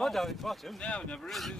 mud at the bottom. No, it never is, is it?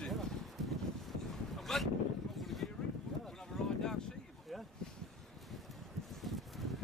I'm glad I'm going to get a ring. We'll have a ride down, see you. Yeah.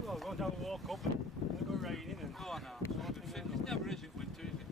Well, go down and walk up and it'll go raining and. Oh no, so I've been fit. It never is in winter, is it?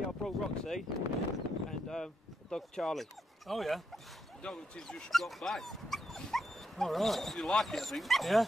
Yeah, I brought Roxy and um, dog Charlie. Oh yeah. Dog that has just got back. All right. You like it, I think. Yeah.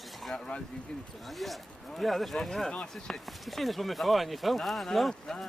She's out of Rosey and Guinea. Yeah. Yeah, this one, yeah. She's nice, isn't she? You've seen this one before in your film? No, no, No? no.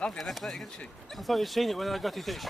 Lovely and athletic, isn't she? I thought you'd seen it when I got it at sh-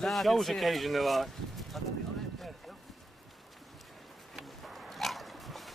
No, I at didn't shows see it. like. I don't think on it.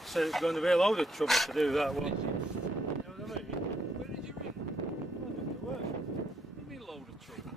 So it's going to be a load of trouble to do that one. You know what I mean? Where did you ring? Well, it doesn't work. What do you mean load of trouble?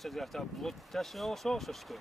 Says you have to have blood tests and all sorts of stuff.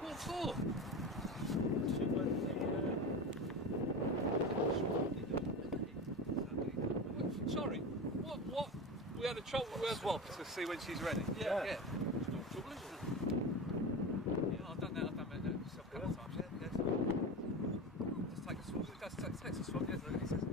What for? See when the, Sorry. What? What? We had a trouble. Had what? To see when she's ready. Yeah. Yeah. It's no trouble, is it? Yeah, I've done that. I've done that myself a couple of times. Yeah, yes. Just take a swab. It does take, takes a swab. Yes, he says.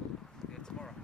Yeah, tomorrow.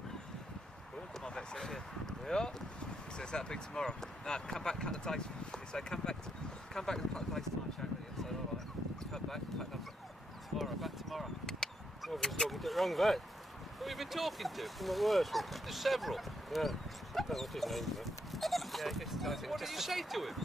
My vet says yeah. yeah. Says that'll tomorrow. No, come back, cut the days. He said come back, to, come back in a couple of days time, Sharon. I said all right. Come back, back up tomorrow. Back tomorrow. Well, he's looking at the wrong vet. Who have you been talking to? Of the worst. There's several. Yeah. I don't know what his name is. Yeah, just in. What did you say to him?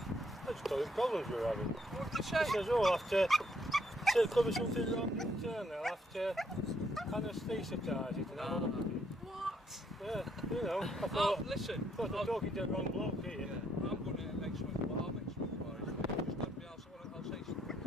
I just told him problems we were having. What did you He says, oh, have to, so there could be something wrong internally, I'll have to anaesthetise it and have a look at it. What? Yeah, you know, I Oh, thought, listen. thought oh. I'm talking to the wrong bloke here. I'm going to make some well, I'll make some inquiries. Just let me ask someone I'll say something.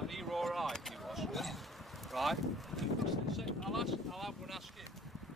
And he were alright, he was. Right? I'll ask, I'll have one ask him.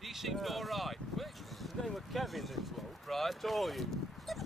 He seemed Yeah. alright. His name was Kevin, this bloke. Right. I told you.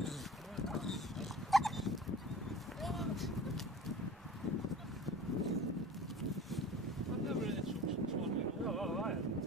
I've never heard such swaddling. No, oh, I am.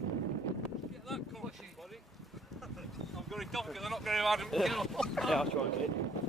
To dock it, they're not going to have him kill. Yeah, I'll try and get it.